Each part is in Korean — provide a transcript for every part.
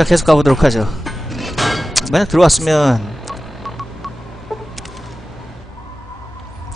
자 계속 가보도록 하죠. 만약 들어왔으면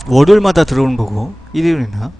월요일마다 들어오는 거고 일요일이나.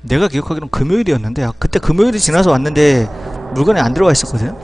내가 기억하기로는 금요일이었는데 아, 그때 금요일이 지나서 왔는데 물건이 안 들어와 있었거든.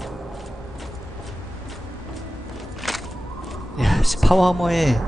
야 씨, 파워하머에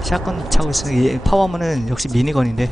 샷건 차고 이 파워하머는 역시 미니건인데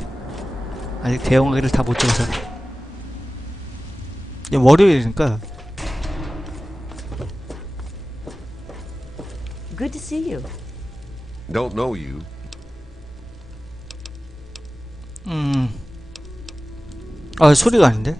아직 대형하기를 다 못 찍어서 야, 월요일이니까 Good to see you. Don't know you. 음. 아, 소리가 아닌데?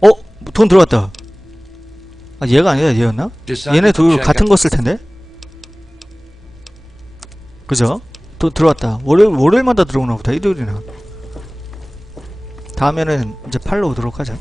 어? 돈 들어왔다. 아, 얘가 아니라 얘였나? 얘네 둘 같은 거 쓸 텐데? 그죠? 돈 들어왔다. 월요일, 월요일마다 들어오나 보다. 일요일이나. 다음에는 이제 팔로 오도록 하자.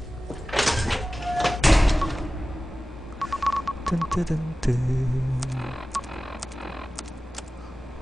뜬뜨든뜬.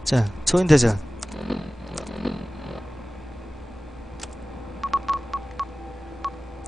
자, 초인 대장.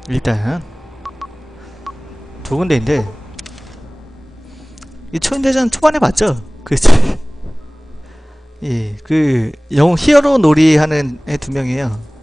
일단 두 군데인데 이 초인대전 초반에 봤죠? 그치? 예, 그 영웅 히어로 놀이 하는 애 두 명이에요.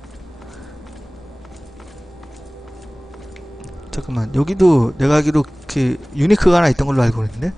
잠깐만 여기도 내가 알기로 그 유니크가 하나 있던 걸로 알고 있는데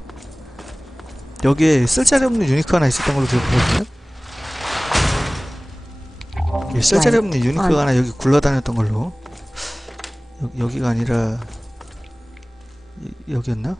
여기에 쓸자리 없는 유니크 하나 있었던 걸로 기억하거든요. 예, 쓸자리 없는 유니크가 하나 여기 굴러다녔던 걸로. 여, 여기가 아니라 이, 여기였나?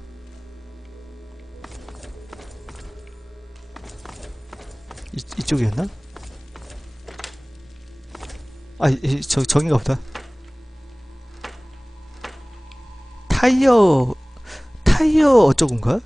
이, 이쪽이었나? 아, 이, 이, 저, 저긴가 보다. 타이어, 타이어 어쩌군가?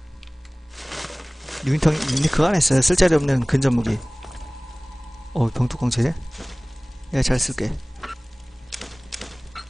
유니턴, 유니크가 안에 있어요. 쓸자리 없는 근접 무기. 어, 병뚜껑체. 내가 잘 쓸게.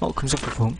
어, 금속 부품.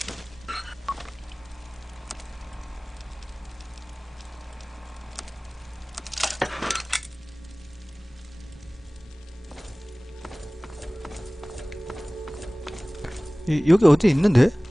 이, 여기 어디 있는데?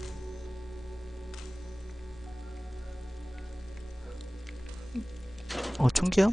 어, 총기야?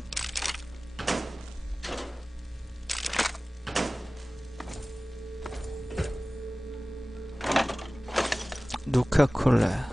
누카콜라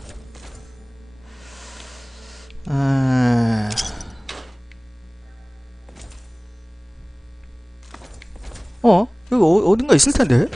아... 어? 여기 어, 어딘가 있을 텐데?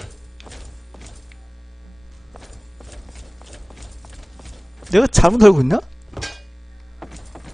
내가 잘못 알고 있나?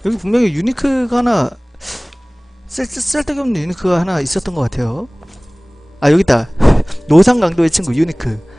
여기 분명히 유니크가 하나 쓸, 쓸데기 없는 유니크가 하나 있었던 것 같아요 아 여기 있다 노상 강도의 친구 유니크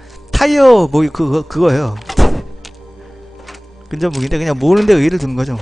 타이어 뭐 그거 그거예요. 근접 무기인데 그냥 모으는데 의의를 두는 거죠.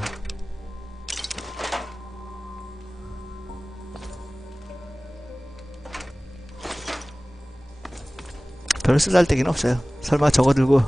별 쓰잘데기는 없어요. 설마 저거 들고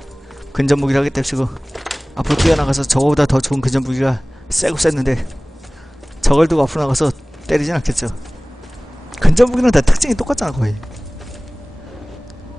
근접 무기를 하겠답시고 앞으로 뛰어나가서 저거보다 더 좋은 근접 무기가 세고 셌는데 저걸 두고 앞으로 나가서 때리진 않겠죠. 근접 무기는 다 특징이 똑같잖아 거의.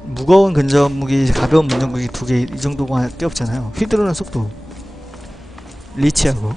무거운 근접 무기, 가벼운 근접 무기 두 개 이 정도가 뛰었잖아요. 휘두르는 속도, 리치하고.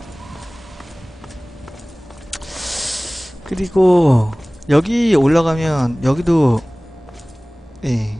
그리고 여기 올라가면 여기도 예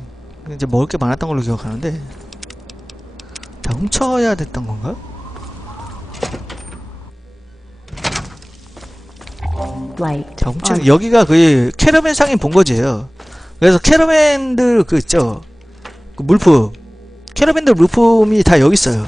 이제 먹을 게 많았던 걸로 기억하는데 다 훔쳐야 됐던 건가? 훔치는 on. 여기가 그 캐러맨 상인 본거지예요. 그래서 캐러맨들 그 있죠. 그 물품. 캐러맨들 물품이 다 여기 있어요.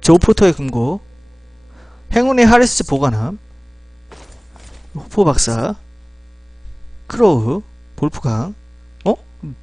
조 포터의 금고. 행운의 하리스 보관함. 호포 박사. 크로우. 볼프강. 어?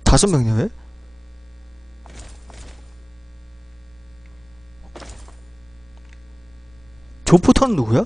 다섯 명이네 왜? 조 포터는 누구야?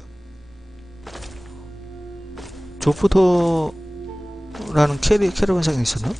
조포터라는 캐리, 캐러반상이 있었나?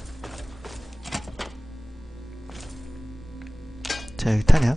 자, 여기 타냐?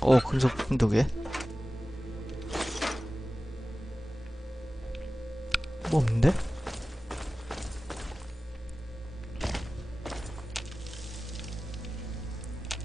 어, 금속 분도개. 뭐 없는데?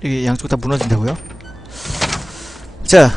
이게 양쪽 다 무너진다고요? 자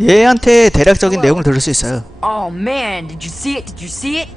얘한테 대략적인 내용을 들을 수 있어요 Oh man, did you see it? Did you see it?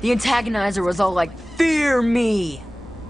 The antagonizer was all like, Fear me!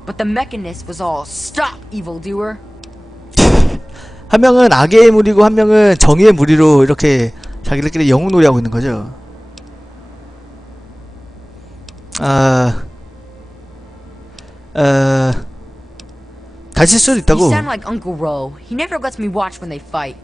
But the mechanist was all, Stop, evildoer! 한 명은 악의 무리고 한 명은 정의의 무리로 이렇게 자기들끼리 영웅놀이 하고 있는 거죠. 아, 어, 다칠 수도 You 있다고. sound like Uncle Ro. He never lets me watch when they fight.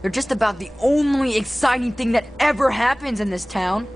They're just about the only exciting thing that ever happens in this town.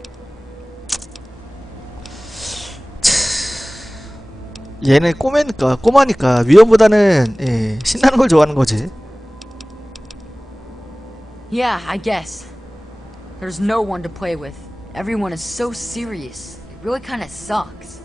얘는 꼬매니까, 꼬마니까 위험보다는 예, 신나는 걸 좋아하는 거지. Yeah, I guess. There's no one to play with. Everyone is so serious. It really kind of sucks.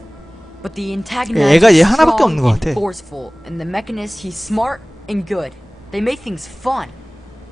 But the antagonizer 애가 얘 하나밖에 없는 것 같아. forceful, and the mechanist he's smart and good. They make things fun.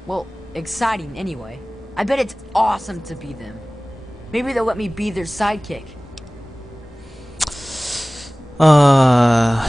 Well, exciting anyway. I bet it's awesome to be them. Maybe they'll let me be their sidekick. 아,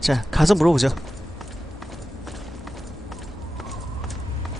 자 가서 물어보죠.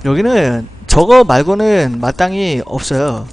여기는 저거 말고는 마땅히 없어요.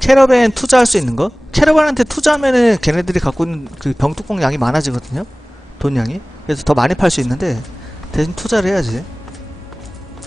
캐러밴 투자할 수 있는 거? 캐러밴한테 투자하면은 걔네들이 갖고 있는 그 병뚜껑 양이 많아지거든요. 돈 양이. 그래서 더 많이 팔 수 있는데 대신 투자를 해야지.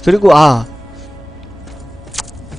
그리고 아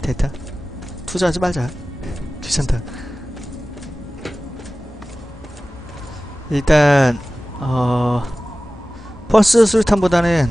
됐다. 투자하지 말자. 귀찮다. 일단 어 퍼스 술탄보다는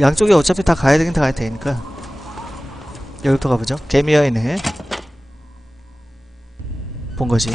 양쪽에 어차피 다 가야 되긴 다 가야 되니까 여기부터 가보죠 개미 여인을 본 거지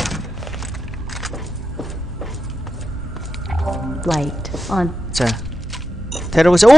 Light on. 자 데려보자 오!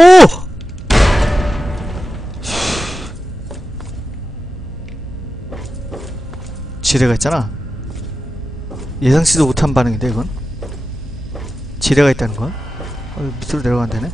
지뢰가 있잖아 예상치도 못한 반응인데 이건 지뢰가 있다는 거야? 어, 밑으로 내려간다네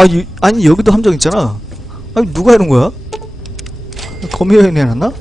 아, 이, 아니 여기도 함정 있잖아 아니 누가 이런 거야? 거미 여인이 해놨나?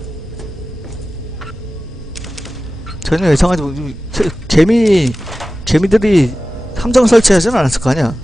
전혀 예상하지 못 개- 개미 개미들이 함정 설치하지는 않았을 거 아니야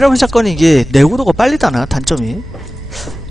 테러블 사건이 이게 내구도가 빨리 다나 단점이?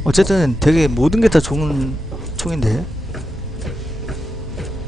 어쨌든 되게 모든 게 다 좋은 총인데.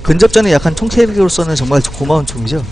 근접전에 약한 총 캐릭으로서는 정말 고마운 총이죠.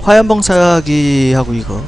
화염방사기하고 이거.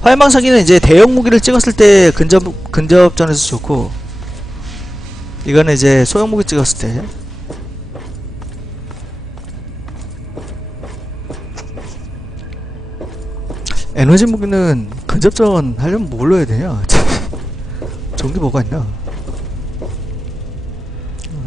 화염방사기는 이제 대형 무기를 찍었을 때 근접 근접전에서 좋고 이거는 이제 소형 무기 찍었을 때 에너지 무기는 근접전 하려면 뭘로 해야 되냐? 게 뭐가 있나?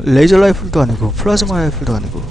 레이저 라이플도 아니고 플라즈마 라이플도 아니고.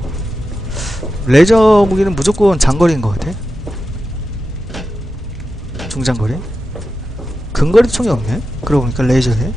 레이저 무기는 무조건 장거리인 것 같아. 중장거리? 근거리 총이 없네? 그러고 보니까 레이저네.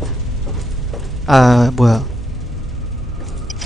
아 뭐야.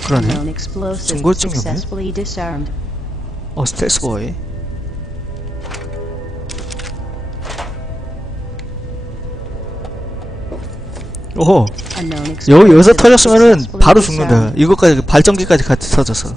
그러네. Explosive 중골증이 없네? 어 스텔스 보이 오호 여기 여기서 터졌으면은 바로. 죽는다 이것까지 발전기까지 같이 터졌어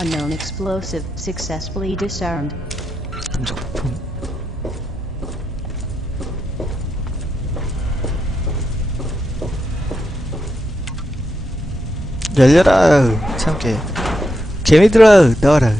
Unknown explosive successfully disarmed. 금속 부품 열려라 참깨 개미들아 나와라 야,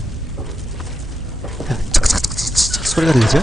착착착착착 소리가 들리죠?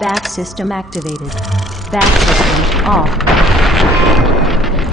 Back system activated. Back system off.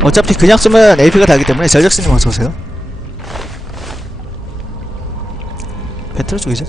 어차피 그냥 쏘면 AP가 달기 때문에 전력스님 어서 오세요 배틀 쪽이죠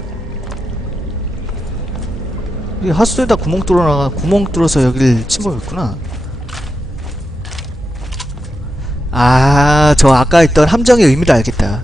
이 하수에다 구멍 뚫어놔 구멍 뚫어서 여길 침범했구나 아, 저 아까 있던 함정의 의미를 알겠다.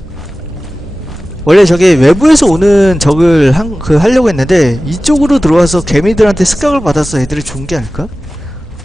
원래 저게 외부에서 오는 적을 한, 그 하려고 했는데 이쪽으로 들어와서 개미들한테 습격을 받아서 애들이 죽은 게 아닐까?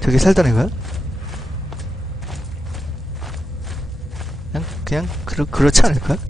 저기 살던 애가? 그냥 그냥 그렇 그렇지 않을까?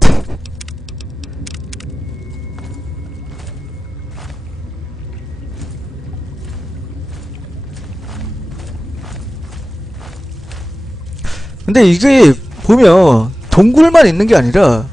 근데 이게 보면 동굴만 있는 게 아니라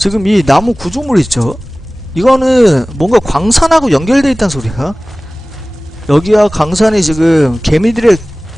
지금 이 나무 구조물 있죠? 이거는 뭔가 광산하고 연결돼 있다는 소리야. 여기와 광산이 지금 개미들에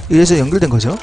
의해서 연결된 거죠.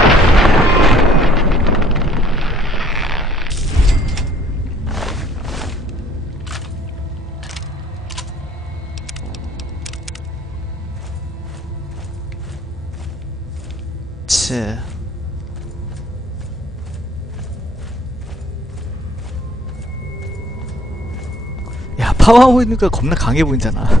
power armor 입으니까 겁나 강해 보인잖아.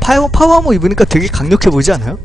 파워 파워아머 입으니까 되게 강력해 보이지 않아요?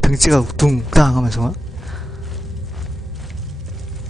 등치가 둥땅 하면서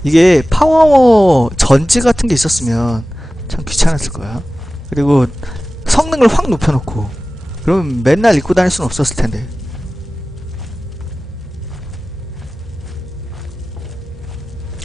이게 power armor 전지 같은 게 있었으면 참 귀찮았을 거야. 그리고 성능을 확 높여놓고 그럼 맨날 입고 다닐 수는 없었을 텐데.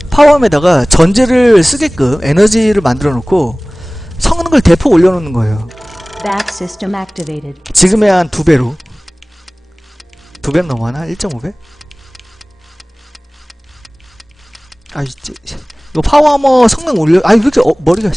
power armor에다가 전지를 쓰게끔 에너지를 만들어 놓고 성능을 대폭 올려놓는 거예요. 지금의 한 두 배로. 두배 넘어가나? 1.5배? 아, 이제, 이거 power armor 성능 올려, 아, 왜 이렇게, 어, 머리가,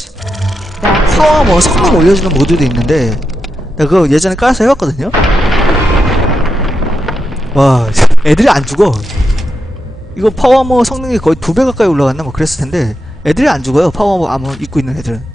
power armor 성능 올려주는 mod도 있는데, 내가 그거 예전에 깔아서 해봤거든요? 와, 애들이 안 죽어. 이거 power armor 성능이 거의 두 배 가까이 올라갔나? 뭐 그랬을 텐데, 애들이 안 죽어요. 파워하머 아머 입고 있는 애들은.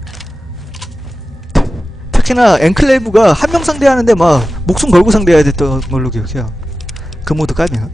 특히나 Enclave가 한 명 상대하는데 막 목숨 걸고 상대해야 됐던 걸로 기억해요. 그 mod 까면.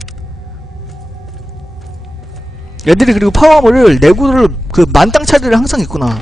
애들이 그리고 power armor를 내구를 그 만땅 차리를 항상 있구나.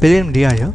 벨리는 리아예요?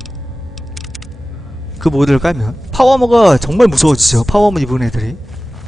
그 mod를 깔면 power armor가 정말 무서워지죠. power armor 입은 애들이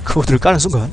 그 mod를 까는 순간.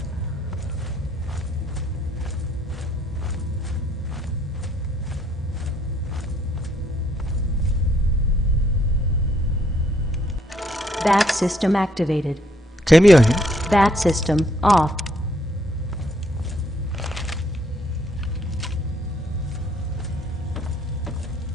Bat system activated. 개미 여인. Bat system off.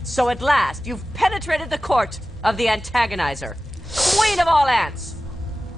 So at last, you've penetrated the court of the antagonizer. Queen of all ants!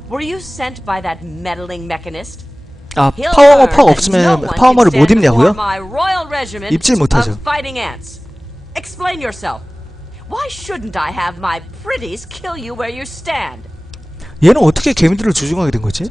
Were you sent by that meddling mechanist? 아 He'll 파워아머 learn 팍 that 없으면 no one 파워아머를 can 못 stand before 입냐고요? My royal regiment 입질 못하죠. of fighting ants. Explain yourself. Why shouldn't I have my pretties kill you where you stand? 얘는 어떻게 개미들을 조종하게 된 거지?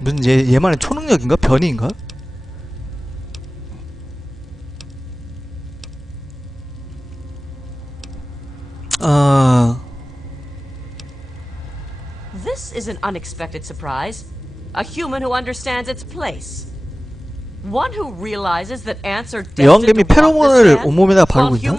무슨 얘 얘만의 초능력인가 변이인가? 아 This is an unexpected surprise. A human who understands its place. The 페로몬을 온몸에다 바르고 있나?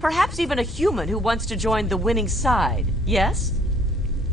Perhaps even a human who wants to join the winning side, yes?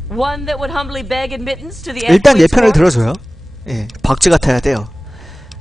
One that would humbly beg admittance to the 일단 Ant 얘 Queen's 편을 court? 들어줘요. 예, 박쥐 같아야 돼요.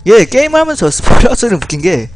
얘 게임을 하면서 스포일러스는 웃긴 게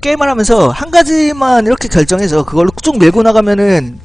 게임을 하면서 한 가지만 이렇게 결정해서 그걸로 쭉 밀고 나가면은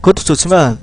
그것도 좋지만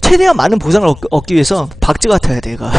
최대한 많은 보상을 얻, 얻기 위해서 박쥐 같아야 돼 얘가.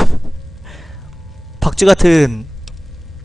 박쥐 같은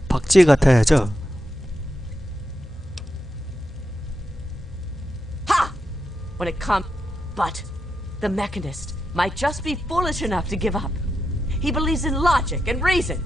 박쥐 같아야죠. Ha! When it comes. But the mechanist might just be foolish enough to give up. He believes in logic and reason.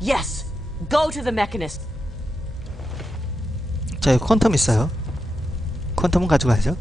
Yes, go to the mechanist. 자, 여기 Quantum 있어요. Quantum은 가져가야죠.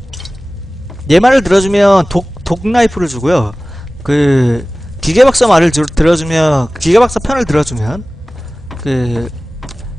얘 말을 들어주면 독, 독 라이플을 주고요. 그, 기계박사 말을 들, 들어주면, 기계박사 편을 들어주면, 그,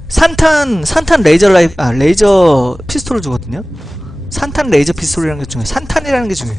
산탄, 산탄 레이저 라이프, 아, 레이저 피스톨을 주거든요. 산탄 레이저 피스톨이라는 게 중요해. 산탄이라는 게 중요해.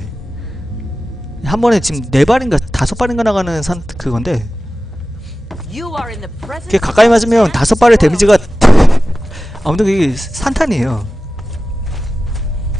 한 번에 지금 네 발인가 다섯 발인가 나가는 산, 그건데. 그게 가까이 맞으면 다섯 발의 데미지가 아무튼 그게 산탄이에요.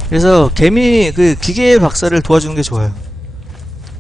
그래서 개미 그 기계 박사를 도와주는 게 좋아요.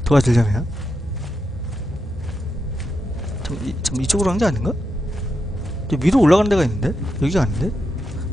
도와주려면. 참, 이, 참 이쪽으로 간게 아닌가? 저 위로 올라가는 데가 있는데? 여기가 아닌데?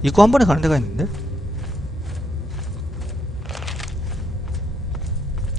입구 한 번에 가는 데가 있는데?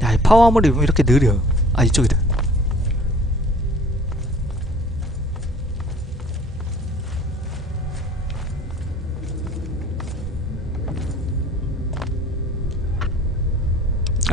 야, 이 파워아머리 왜 이렇게 느려? 아, 이쪽이다.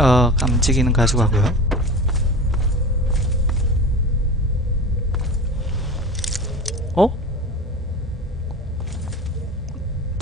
어, 깜찍이는 가지고 가고요. 어?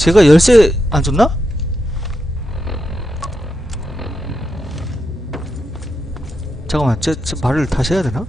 제가 열쇠 안 줬나? 잠깐만, 제, 제 말을 다시 해야 되나?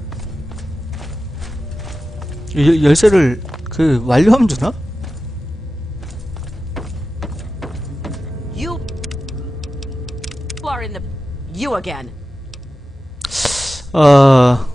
열, 열쇠를 그 완료하면 주나? 어,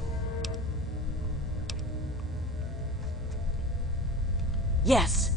Yes.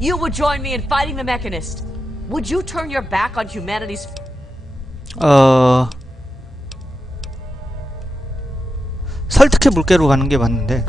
You would join me in fighting the Mechanist. Would you turn your back on humanity's 어 설득해 볼게로 가는 게 맞는데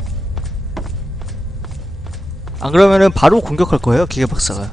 안 그러면은 바로 공격할 거예요 기계 박사가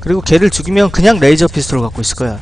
그리고 걔를 죽이면 그냥 레이저 피스톨을 갖고 있을 거야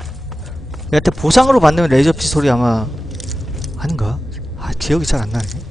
얘한테 보상으로 받는 레이저 피스톨이 아마 아닌가? 아 기억이 잘 안 나네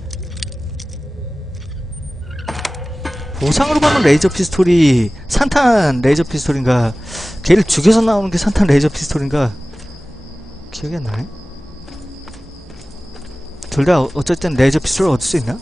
보상으로 받는 레이저 피스톨이 산탄 레이저 피스톨인가? 걔를 죽여서 나오는 게 산탄 레이저 피스톨인가? 기억이 안 나네. 둘 다 어쨌든 레이저 피스톨을 얻을 수 있나?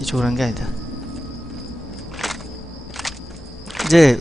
이쪽으로 한 게 아니다. 이제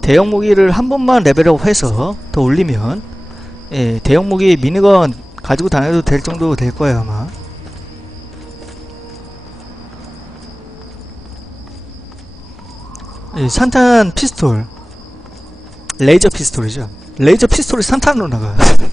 대형 무기를 한 번만 레벨업 해서 더 올리면 예, 대형 무기 minigun 가지고 다녀도 될 정도 될 거예요 아마. 이 산탄 피스톨. 레이저 피스톨이죠. 레이저 피스톨이 산탄으로 나가요.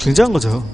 굉장한 거죠.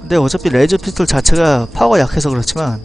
근데 어차피 레이저 피스톨 자체가 파워가 약해서 그렇지만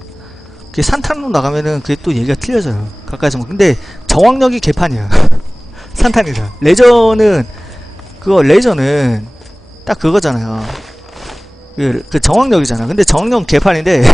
산탄으로 나가면은 그게 또 얘기가 틀려져요. 가까이서 뭐 근데 정확력이 개판이야 산탄이라 레저는 그거 레이저는 딱 그거잖아요 그, 그 정확력이잖아 근데 정확력은 개판인데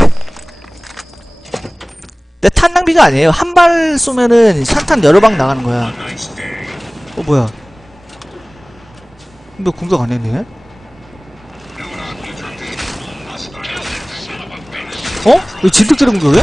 내 탄 낭비가 아니에요. 한 발 쏘면은 산탄 여러 방 나가는 거야. 어 뭐야? 너 공격 안 했네? 어? 왜 진득대로 공격해?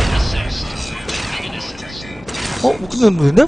어? 뭐 끝났는데?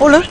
원래?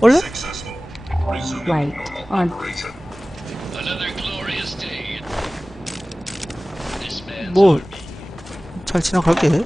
원래? Light on. 뭐 잘 지나갈게.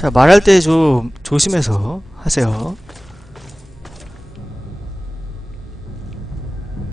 자 말할 때 좀 조심해서 하세요.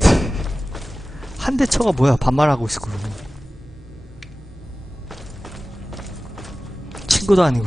한대 쳐가 뭐야 반말하고 있을 거고. 친구도 아니고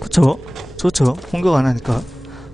그쵸? 좋죠 공격 안 하니까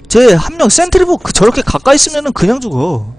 쟤한명 센트리복 그 저렇게 가까이 있으면은 그냥 죽어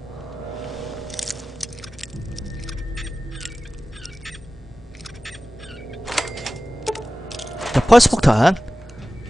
펄스 폭탄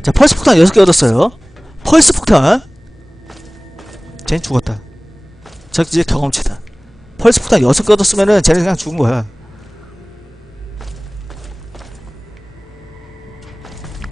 자 펄스 폭탄 6개 얻었어요 펄스 폭탄 쟤는 죽었다 저 이제 경험치다 펄스 폭탄 6개 얻었으면은 쟤는 그냥 죽은 거야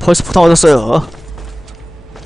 펄스 폭탄 얻었어요.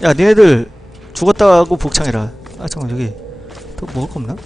야, 니네들 죽었다고 복창해라. 아, 잠깐 여기 또 먹을 거 없나?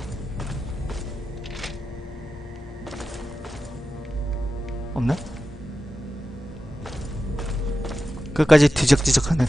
없나? 끝까지 뒤적뒤적하네.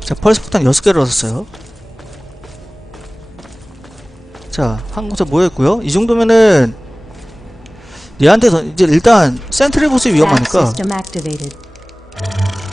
자, 펄스 폭탄 6개를 얻었어요. 자, 항공사 모여있고요 이 정도면은 얘한테 서 이제 일단 센트리 보스 위험하니까 system activated.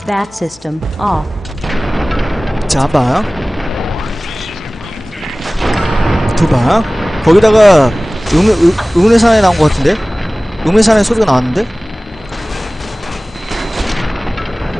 Bat system off. 자, 한 방. 두 방. 거기다가 응, 응, 응내산에 나온 것 같은데? 응내산에 소리가 나왔는데?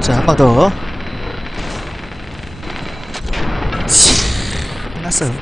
자, 한 방 더. 치, 끝났어요.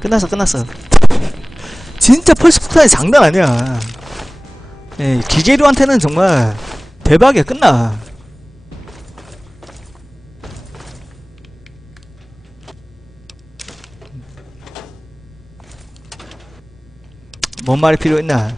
끝났어, 끝났어. 진짜 펄스 폭탄이 장난 아니야. 예, 기계류한테는 정말 대박이야, 끝나. 뭔 말이 필요했나?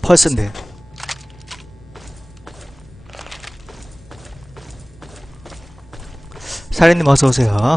펄스인데. 사리님 어서 오세요.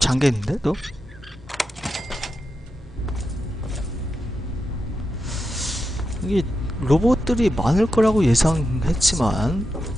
장견인데 또? 이게 로봇들이 많을 거라고 예상했지만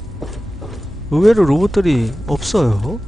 의외로 로봇들이 없어요.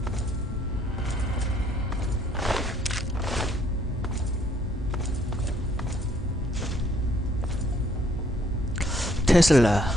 테슬라.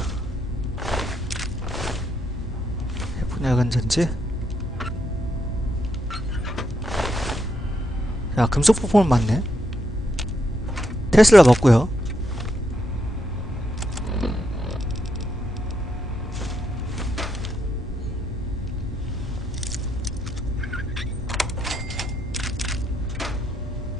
분야간 전지? 야 금속 부품은 많네. 테슬라 먹고요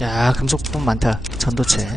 야 금속 부품 많다 전도체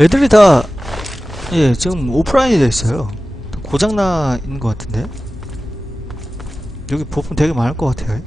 애들이 다 예, 지금 오프라인이 돼 있어요. 다 고장나 있는 것 같은데? 여기 부품 되게 많을 것 같아요.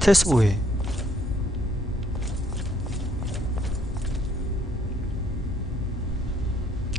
테스보이.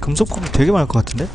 금속 부품 되게 많을 것 같은데?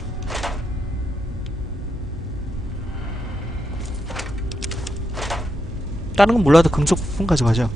다른 건 몰라도 금속 부품 가져가죠.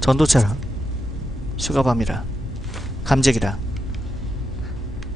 전도체랑, 수가밤이랑, 감재기랑,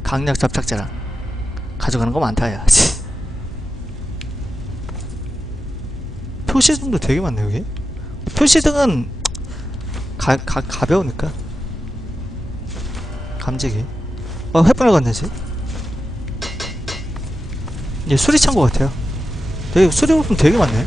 강력 접착제랑 가져가는 거 많다 야. 씨. 표시등도 되게 많네 여기. 표시등은 가, 가, 가벼우니까. 감지기. 어 횃불 건네지 얘 수리찬 거 같아요. 되게 수리 부품 되게 많네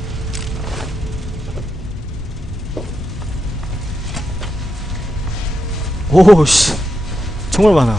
오씨 정말 많아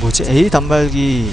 뭐지? A 단말기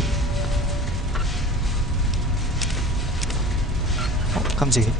어? 깜짝이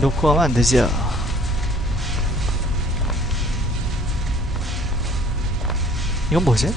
놓고 가면 안되지요 이건 뭐지?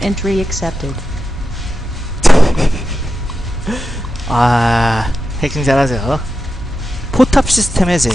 Entry accepted. 아 해킹 잘하죠 포탑 시스템 해제.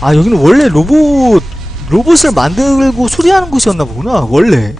아 여기는 원래 로봇 로봇을 만들고 수리하는 곳이었나 보구나 원래.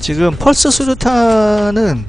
지금 펄스 수류탄은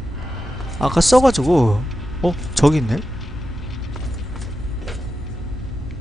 아까 써가지고 어? 저기 있네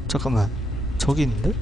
잠깐만 저기 있는데?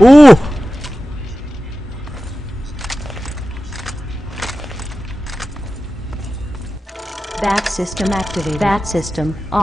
오!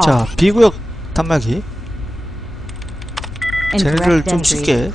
자 비구역 단말기 쟤네들 좀. 쉽게.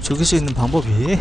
죽일 수 있는 방법이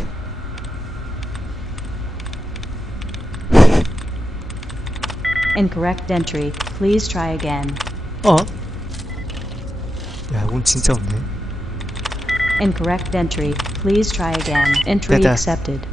Incorrect entry. Please try again. 어? 야 운 진짜 없네 Incorrect entry. Please try again. Entry 됐다. accepted.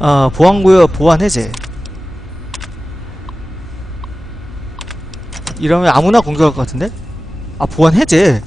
아 보안구역 보안 해제 이러면 아무나 공격할 것 같은데? 아 보안 해제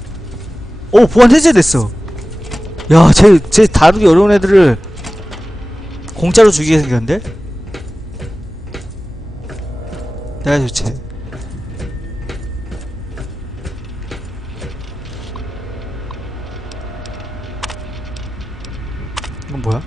오 보안 해제됐어 야 쟤 쟤 다루기 어려운 애들을 공짜로 죽이게 생겼는데? 내가 좋지. 이건 뭐야?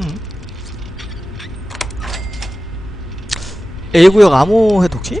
음. A구역 암호 해독기?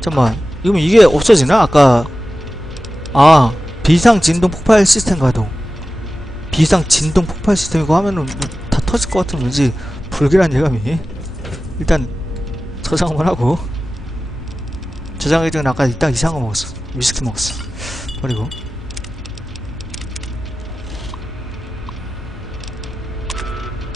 잠깐만 이러면 이게 없어지나? 아까 아 비상 진동 폭발 시스템 가동 비상 진동 폭발 시스템이고 하면은 뭐다 터질 것 같은 왠지 불길한 예감이 일단 저장 한번 하고 저장하기 전에 아까 딱 이상한 거 먹었어 위스키 먹었어 버리고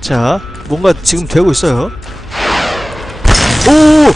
자 뭔가 지금 되고 있어요 오!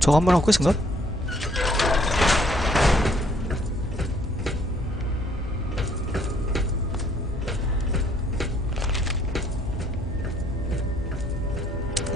저거 한 번 하고 끝인가?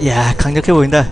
야 강력해 보인다.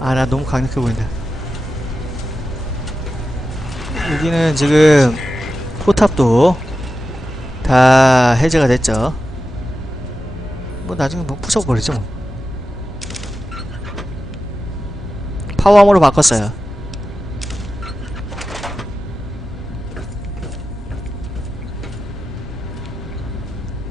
아 나 너무 강력해 보인다. 여기는 지금 포탑도 다 해제가 됐죠. 뭐 나중에 뭐 부숴버리죠 뭐. 파워암으로 바꿨어요.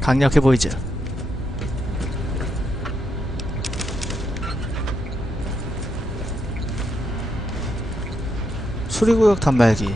강력해 보이죠 수리구역 단말기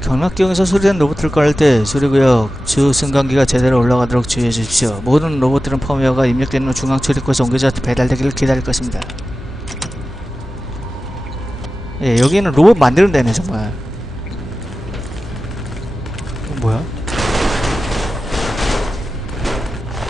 경락경에서 수리된 로봇을 꺼낼 때 수리구역 주 승강기가 제대로 올라가도록 주의해 주십시오. 모든 로봇들은 펌웨어가 입력되는 후 중앙 출입구에서 옮겨져 배달되기를 기다릴 것입니다. 예, 여기는 로봇 만드는 데네 정말. 뭐야?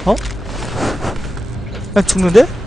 어? 나 죽는데?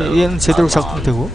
얘- 얘는 제대로 작동 되고.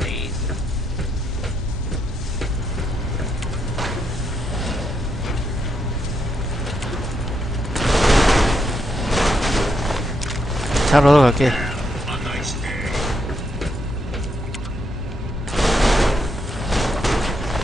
잘 얻어갈게.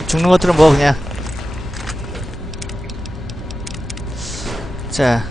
죽는 것들은 뭐 그냥. 자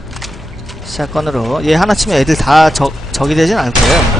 샷건으로. 얘 하나 치면 애들 다 적, 적이 되진 않을 거예요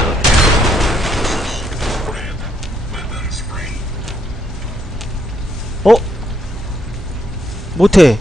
못해.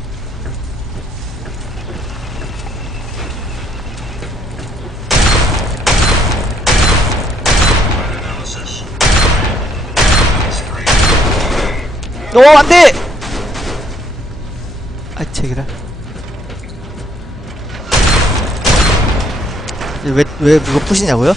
어, 안 돼! 아, 제기라. 왜, 왜 그거 부시냐고요?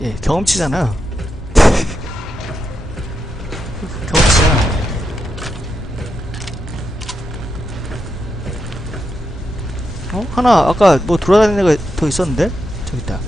예. 경험치잖아. 어? 하나 아까 뭐 돌아다니는 애가 더 있었는데? 저기 있다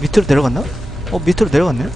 밑으로 내려갔나? 어 밑으로 내려갔네?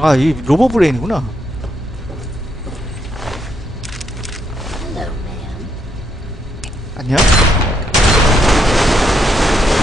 아 이 로버 브레인이구나 안녕?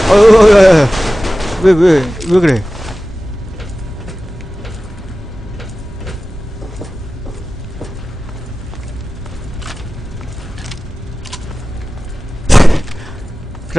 어여여여 왜왜 왜 그래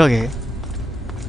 그러게.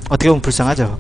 어떻게 보면 불쌍하죠.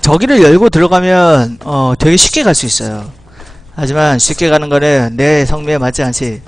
저기를 열고 들어가면 어 되게 쉽게 갈 수 있어요. 하지만 쉽게 가는 거는 내 성미에 맞지 않지.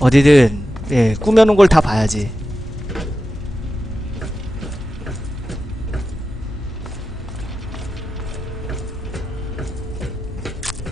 어디든 예 꾸며놓은 걸 다 봐야지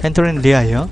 펜토린 리아요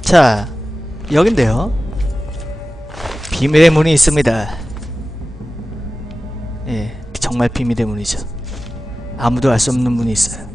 자 여긴데요 비밀의 문이 있습니다. 예, 정말 비밀의 문이죠. 아무도 알 수 없는 문이 있어요.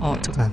어, 잠깐.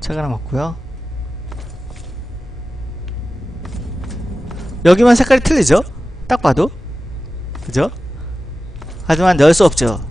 책 하나 먹고요. 여기만 색깔이 틀리죠? 딱 봐도. 그죠? 하지만 열수 없죠.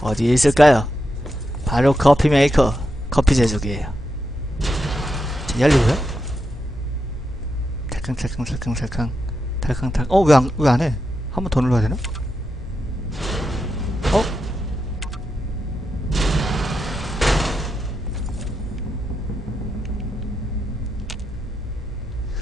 어디에 있을까요? 바로 커피 메이커, 커피 제조기예요. 자, 열리고요. 탈캉 탈캉 탈캉 탈캉 탈캉 탈. 어, 왜 안 왜 안 해? 한번 더 눌러야 되나? 어?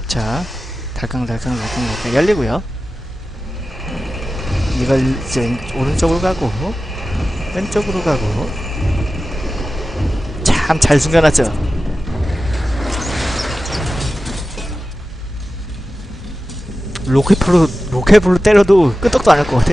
자, 달캉 달캉 열리고요. 이걸 이제 오른쪽으로 가고 왼쪽으로 가고 참 잘 숨겨놨죠. 로켓불로 로켓불로 때려도 끄떡도 안 할 것 같아.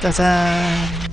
짜잔.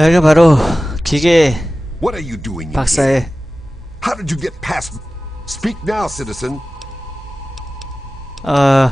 여기가 바로 기계 What are you doing in here? 박사의 How did you get past? Speak now, citizen. 어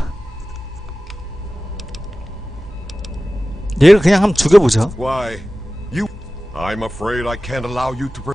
얘를 그냥 한번 죽여보죠. Why, you? I'm afraid I can't allow you to. Pre-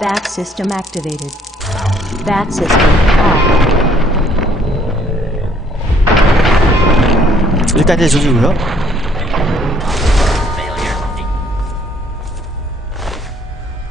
Bat system activated. Bat system off. 일단 이제 죽이고요.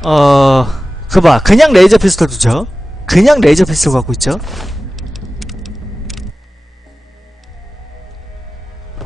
어, 그 봐, 그냥 레이저 피스톨 두죠. 그냥 레이저 피스톨 갖고 있죠.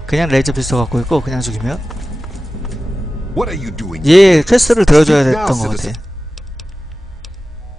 그냥 레이저 피스톨 갖고 있고 그냥 죽이면? 얘 퀘스트를 들어줘야 됐던 것 같아.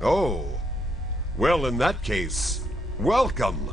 Oh, well, in that case, welcome.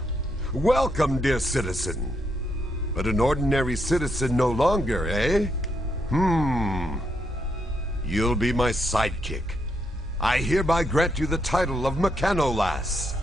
Welcome, dear citizen. But an ordinary citizen no longer, eh? Hmm. You'll be my sidekick. I hereby grant you the title of Mechanolas.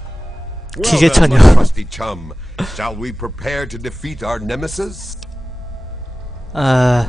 Well then, 기계천이요. my trusty chum, shall we prepare to defeat our nemesis? 아,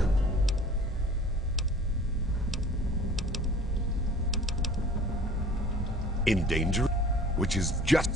In danger? Which is just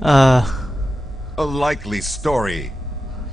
아, a likely story.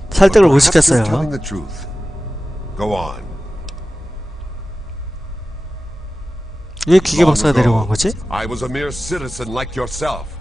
설득을 못 Perhaps you're 시켰어요. telling the truth. Go on. 왜 기계 박사가 내려간 거지? I was a mere citizen like yourself.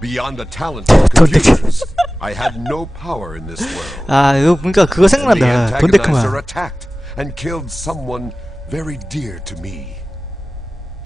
Beyond the talent of computers, I had no power in this world. 아, 이거 보니까 그거 생각난다. 돈데크만. attacked and killed someone very dear to me.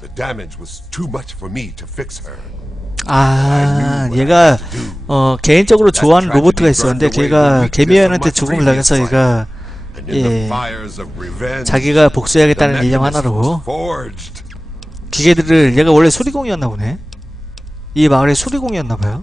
The damage was too much for me to fix her. 아, 얘가 어 개인적으로 좋아하는 로봇가 있었는데 걔가 개미연한테 죽음을 당해서 얘가 예. 자기가 복수해야겠다는 일념 하나로. 기계들을 얘가 원래 수리공이었나 보네. 이 마을의 수리공이었나 봐요.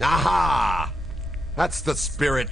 Aha! That's the spirit.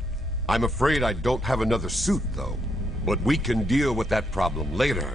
I'm afraid I don't have another suit, though. But we can deal with that problem later.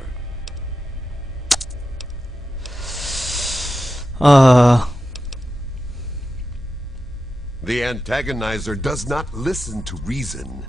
어, The antagonizer does not listen to reason.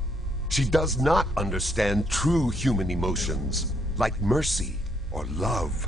She does not understand true human emotions, like mercy or love.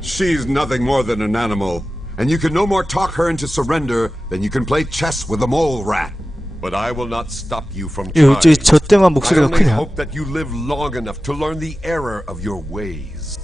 She's nothing more than an animal, and you can no more talk her into surrender than you can play chess with a mole rat. But I will not stop you from 요, trying. 저, 저 때만 I 목소리가 only 크냐? hope that you live long enough to learn the error of your ways.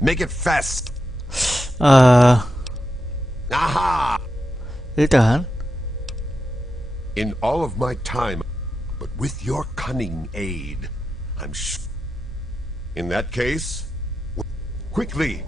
Make it fast. 아, Aha! 일단 In all of my time, but with your cunning aid, I'm sh- In that case, quickly,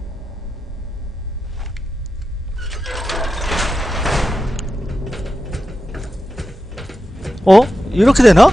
어? 이렇게 되나?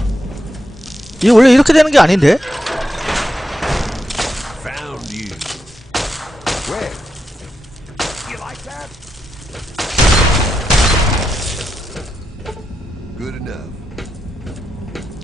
이게 원래 이렇게 되는 게 아닌데?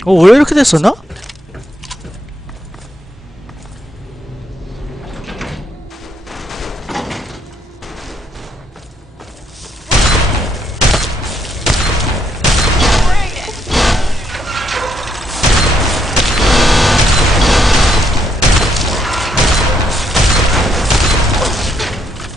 어 원래 이렇게 됐었나?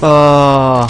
아...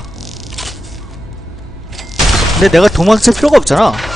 근데 내가 도망칠 필요가 없잖아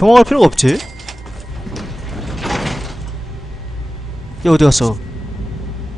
도망갈 필요가 없지 얘 어디 갔어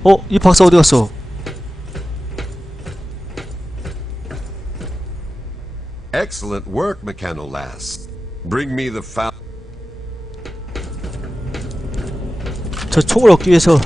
어? 이 박사 어디 갔어 Excellent work, Mechanolas. Bring me the foul. 저 총을 얻기 위해서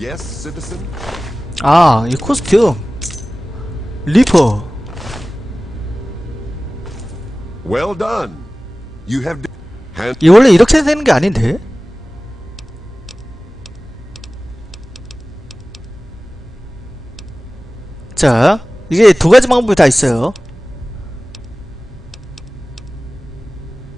Yes, citizen? 아, 이 코스튬. 리퍼. Well done. You have. d- Hand- 이 원래 이렇게 되는 게 아닌데? 자, 이게 두 가지 방법이 다 있어요.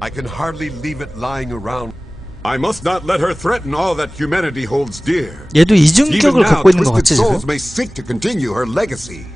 I can hardly leave it lying around. I must not let her threaten all that humanity holds dear. 얘도 Even 이중격을 now, 갖고 있는 것 Twisted 같지, 지금? Souls may seek to continue her legacy.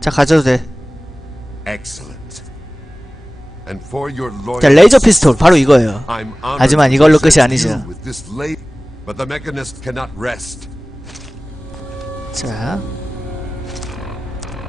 자, 가져도 돼. Excellent. And for your 자, 레이저 피스톨. 바로 이거예요. 하지만 이걸로 끝이 아니죠. you with this la- But the mechanist cannot rest. 자.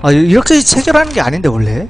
아, 이- 이렇게 체결하는 게 아닌데, 원래.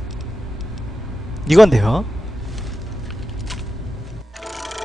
이건데요.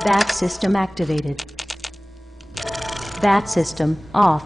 Bat system activated. Bat system off.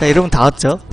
자, 이러면 다 왔죠?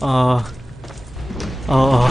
어, 어, 어,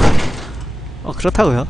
어, 그렇다고요.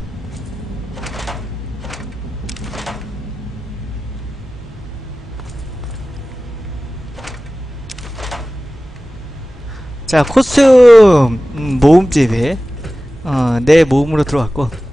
자, 코스튬 음, 모음집에 어, 내 모음으로 들어왔고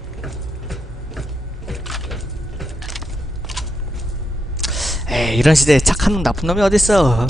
에 이, 이런 시대에 착한 놈 나쁜 놈이 어딨어?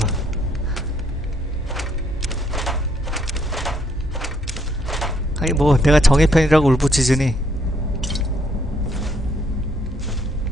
아니 뭐 내가 정의 편이라고 울부짖으니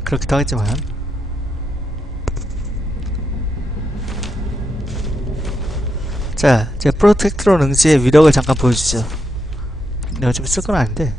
그렇기도 하겠지만. 자, 제 프로텍트론 응시의 위력을 잠깐 보여주죠. 내가 어차피 쓸건 아닌데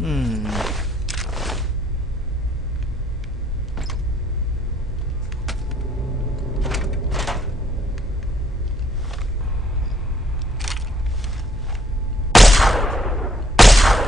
음.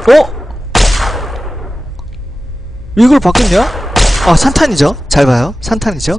어? 이걸 바뀌냐? 아, 산탄이죠? 잘 봐요. 산탄이죠?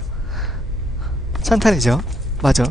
산탄이죠? 맞아.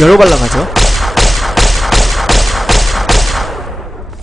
여러 발라가죠?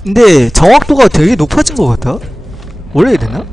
근데 정확도가 되게 높아진 것 같아. 원래 이랬나?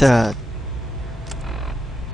자,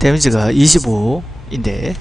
데미지가 25인데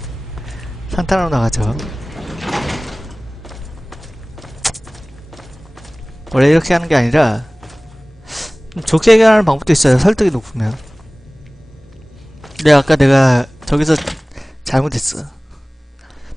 산타로 나가죠. 원래 이렇게 하는 게 아니라 좀 좋게 해결하는 방법도 있어요. 설득이 높으면. 근데 아까 내가 저기서 잘못했어.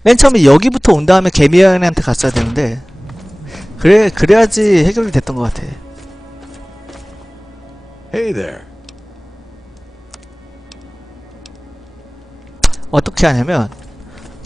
맨 처음에 여기부터 온 다음에 개미연한테 갔어야 되는데 그래 그래야지 해결이 됐던 것 같아. Hey there. 어떻게 하냐면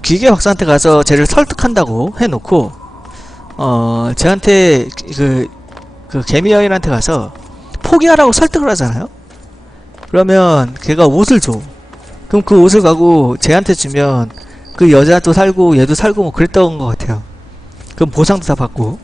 기계 박사한테 가서 쟤를 설득한다고 해놓고 어 쟤한테 그, 그 개미 여인한테 가서 포기하라고 설득을 하잖아요? 그러면 걔가 옷을 줘. 그럼 그 옷을 가고 쟤한테 주면 그 여자도 살고 얘도 살고 뭐 그랬던 것 같아요. 그럼 보상도 다 받고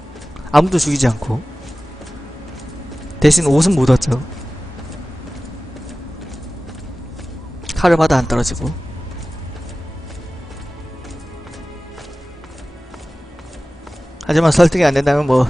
아무도 죽이지 않고. 대신 옷은 못 얻죠 카르마도 안 떨어지고 하지만 설득이 안 된다면 뭐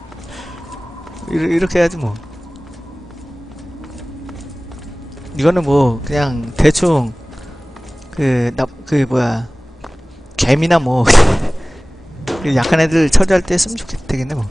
이렇게 해야지 뭐 이거는 뭐 그냥 대충 그, 나, 그, 뭐야. 개미나 뭐. 그 약한 애들 처리할 때 쓰면 좋겠, 되겠네, 뭐.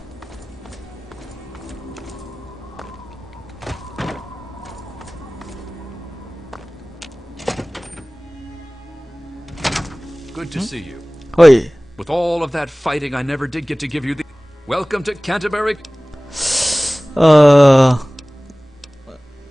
to see you. 어이. With all of that fighting, I never did get to give you the. Welcome to Canterbury. 어,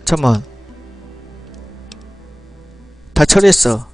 잠만. 다 처리했어.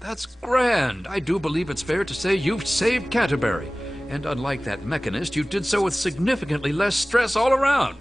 That's grand. I do believe it's fair to say you've saved Canterbury. And unlike that mechanist, you did so with significantly less stress all around.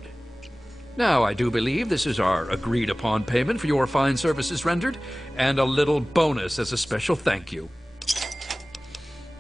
Now, I do believe this is our agreed upon payment for your fine services rendered, and a little bonus as a special thank you.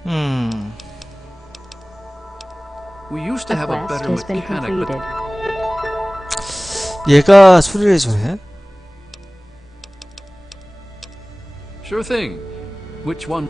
음, We used The to have a quest better has been mechanic, but completed. 얘가 수리를 해주네. sure thing. Which one?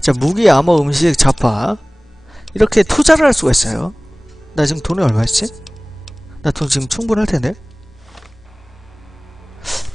자, 무기, 암호, 음식, 자파. 이렇게 투자를 할 수가 있어요. 나 지금 돈이 얼마 있지? 나 돈 지금 충분할 텐데.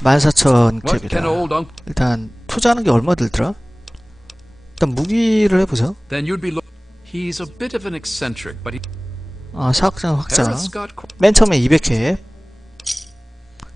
14,000 What 캡이다. can old Uncle? 일단 투자하는 게 얼마 들더라? 일단 무기를 해보죠. 아, 사학장 확장. 맨 처음에 200캡.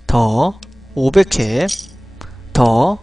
더. 500캡. 더.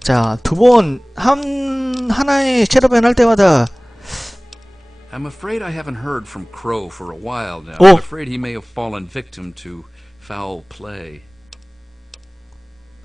자, 두 번, 한, 하나의 캐러밴 할 때마다, I'm afraid I haven't heard from Crow for a while now. Oh. I'm afraid he may have fallen victim to foul play.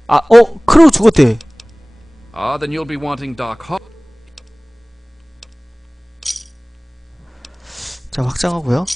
아, 어, 크로우 죽었대. Ah, then you'll be wanting Doc Hawk. 자, 확장하고요.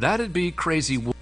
That'd be Crazy Wolf.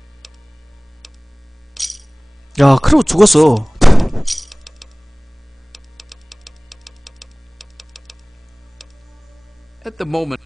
야, 크로우 죽었어. At the moment,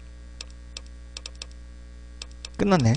끝났네.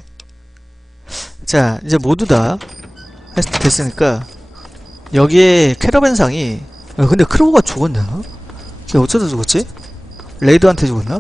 자, 이제 모두 다 했- 됐으니까 여기에 캐러밴상이 야, 근데 크로우가 죽었냐? 걔 어쩌다 죽었지? raider한테 죽었나?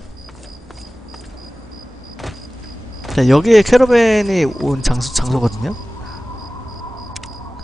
자, 여기에 캐러밴이 온 장소, 장소거든요?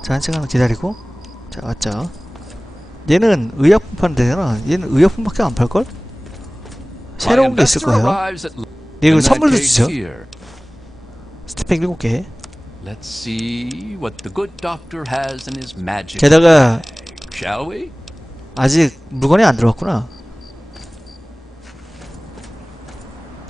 자, 한 시간을 기다리고 자, 왔죠. 얘는 의약품 파는 데잖아. 얘는 의약품밖에 안 팔걸? 새로운 게 있을 거예요. 얘 이거 선물로 주죠. 스티팩 7개. Let's see what the good doctor has in his magic 게다가? 아직 물건이 안 들어왔구나.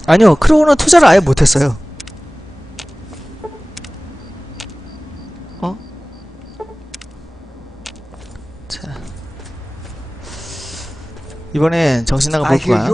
아니요, 크로우는 투자를 아예 못했어요. 어? 자. 이번엔 정신 나가 볼 거야.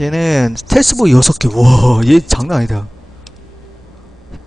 얘는 스텔스보이 6개. 와, 얘 장난 아니다.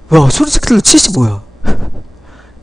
와, 소리 스킬로 75야.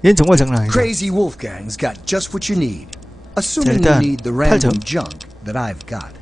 얘는 정말 장난 아니다. Crazy Wolfgang's got just what you need. Assuming you need the random junk that I've got.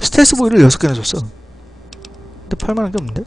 스텔스 보이를 6개나 줬어. 근데 팔만한 게 없는데?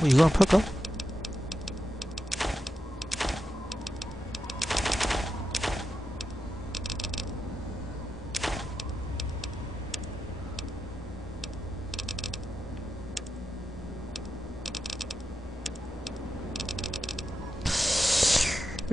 뭐 이거 하나 팔까?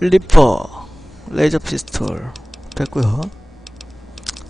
리퍼 레이저 피스톨 됐고요.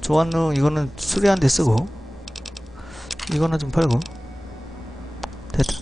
조한루 이거는 수리한 데 쓰고 이거는 좀 팔고 됐다.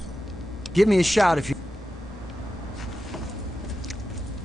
Give me a shout if you.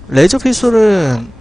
레이저 피스톨은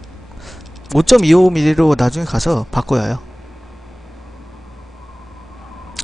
5.25mm로 나중에 가서 바꿔야 해요.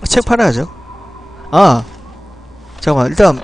책 팔아야죠. 아 잠깐만 일단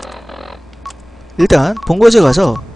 일단 본거지에 가서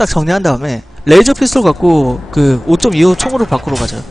싹 정리한 다음에 레이저 피스톨 갖고 그 5.25 총으로 바꾸러 가자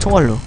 총알로 어,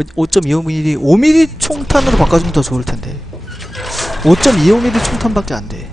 5.25mm 5mm 총탄으로 바꿔주면 더 좋을 텐데 5.25mm 총탄밖에 안 돼.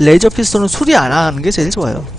레이저 피스톨은 수리 안 하는 게 제일 좋아요.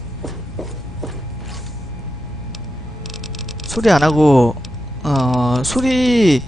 수리 안 하고 어 수리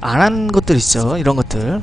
안 한 것들 있죠. 이런 것들.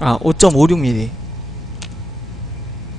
아, 5.56mm.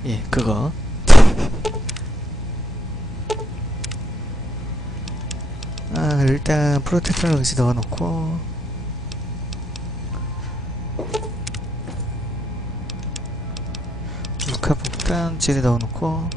예, 그거. 아, 일단 프로텍터를 여기서 넣어놓고 루카 복단 지리 넣어놓고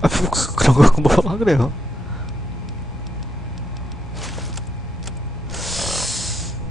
아, 뭐, 그- 거, 뭐, 그래요.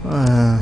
어,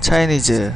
차이니즈.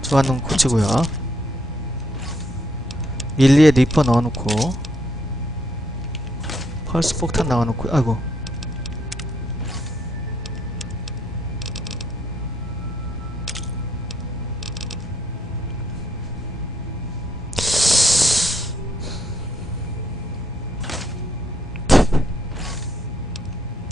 주한동 고치고요. 밀리에 리퍼 넣어놓고. 펄스 폭탄 넣어놓고, 아이고.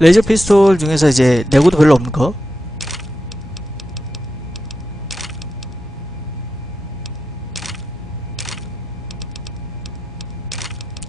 레이저 피스톨 중에서 이제 내구도 별로 없는 거.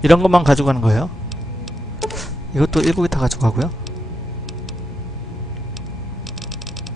이런 것만 가지고 가는 거예요. 이것도 일부 기타 가지고 가고요.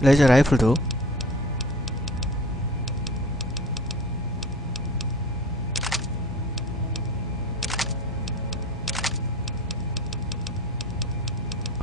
레이저 라이플도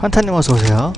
환타님 어서 오세요.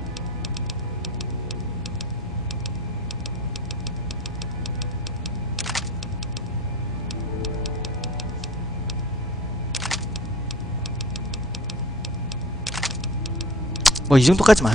뭐 이 정도까지만.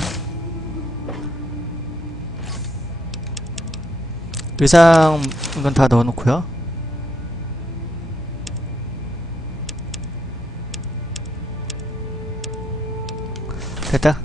의상 이건 다 넣어놓고요. 됐다.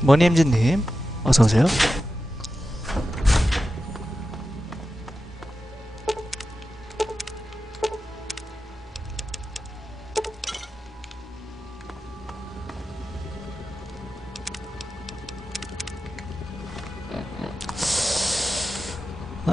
머니엠즈님 어서 오세요.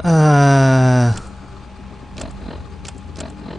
아...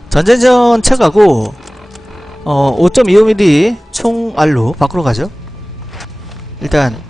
전쟁전 책하고 어 5.25mm 총알로 바꾸러 가죠. 일단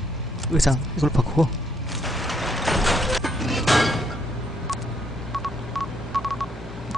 의상 이걸 바꾸고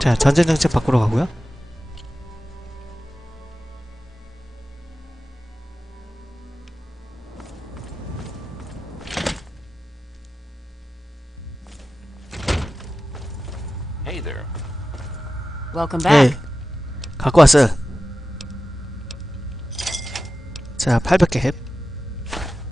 자 전쟁 정책 바꾸러 가고요. Welcome back. 네 갖고 왔어요. 자 800개 캡.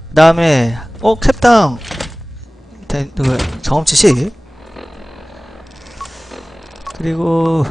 그 다음에 어 cap당. 대- 그 경험치 10 그리고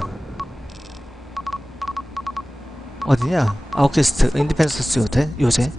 어디냐? 아웃캐스트 인디펜서스 요새 요새.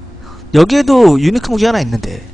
여기에도 unique 무기 하나 있는데.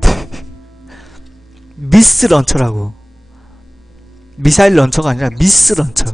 미스 런처라고. missile launcher가 아니라 미스 런처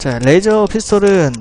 자 레이저 피스톨은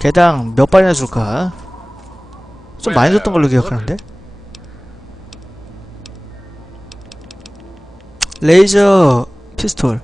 개당 몇 발이나 줄까 좀 많이 줬던 걸로 기억하는데 레이저 피스톨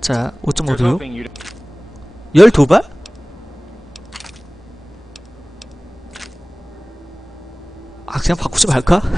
자 5.56 12발? 아 그냥 바꾸지 말까?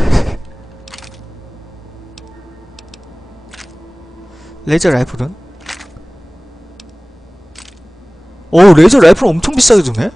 레이저 라이플은? 오 레이저 라이플 엄청 비싸게 주네?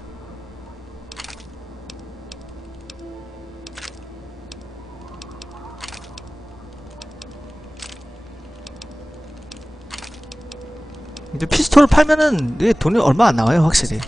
이제 피스톨 팔면은 이게 돈이 얼마 안 나와요 확실히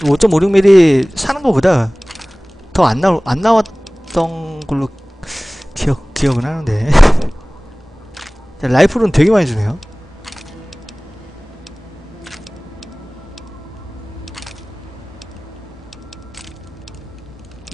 5.56mm 사는 거보다 더 안 나안 나왔던 걸로 기억 기억은 하는데 자, 라이플은 되게 많이 주네요.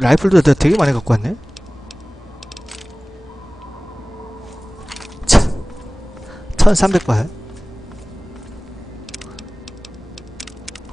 라이플도 내가 되게 많이 갖고 왔네. 참, 1300발.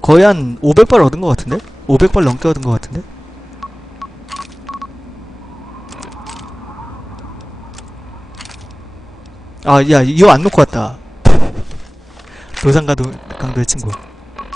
거의 한 500발 얻은 것 같은데? 500발 넘게 얻은 것 같은데? 아, 야, 이거 안 놓고 왔다. 노상가도 강도의 친구.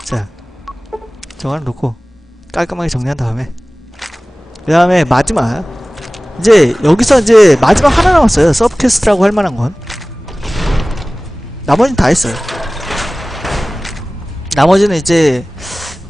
자, 하나 놓고 깔끔하게 정리한 다음에 그 다음에 마지막 이제 여기서 이제 마지막 하나 남았어요. sub quest라고 할 만한 건. 나머지는 다 했어요. 나머지는 이제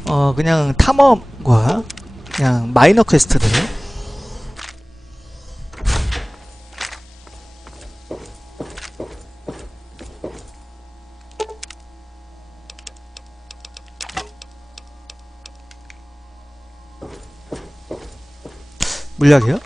어 그냥 탐험과 그냥 minor quest들 물약이요?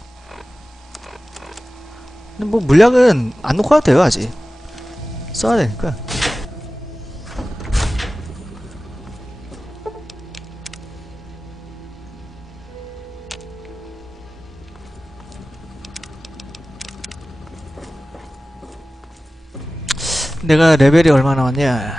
근데 뭐 물약은 안 놓고 와도 돼요 아직. 써야 되니까. 내가 레벨이 얼마 나왔냐?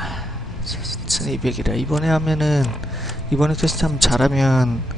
1200이라. 이번에 하면은 이번에 퀘스트 하면 잘하면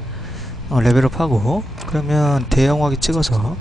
어, 레벨업 하고 그러면 대형화기 찍어서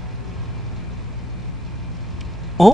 어?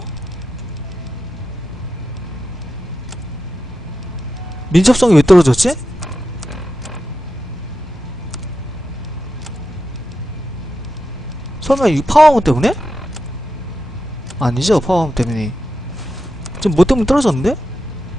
민첩성이 왜 떨어졌지? 설마 이 power armor 때문에? 아니죠 power armor 때문에 좀뭐 때문에 떨어졌는데?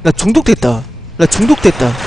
나 중독됐다 나 중독됐다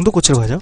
중독 고치러 가죠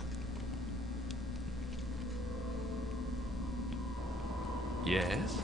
Yes.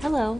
Hello.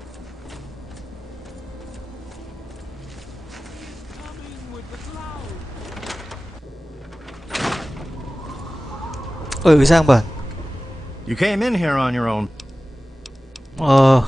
어 의사 양반 You came in here on your own. 어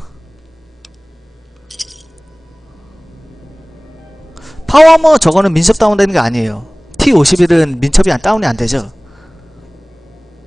power armor 저거는 민첩 다운되는 게 아니에요 T51은 민첩이 안 다운이 안 되죠.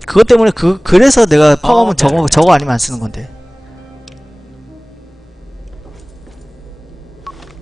그것 때문에 그 그래서 내가 power armor 어, 저거 저거 아니면 안 쓰는 건데.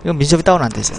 이건 민첩이 다운 안 되죠.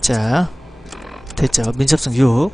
자 됐죠. 민첩성 6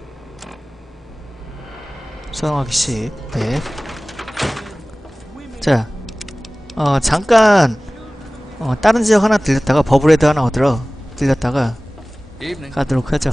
소형화기 10 100 자, 어, 잠깐, 어, 다른 지역 하나 들렸다가, bobblehead 하나 얻으러 들렸다가. 가도록 하죠.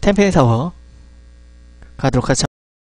텐페니 타워 가도록 하죠.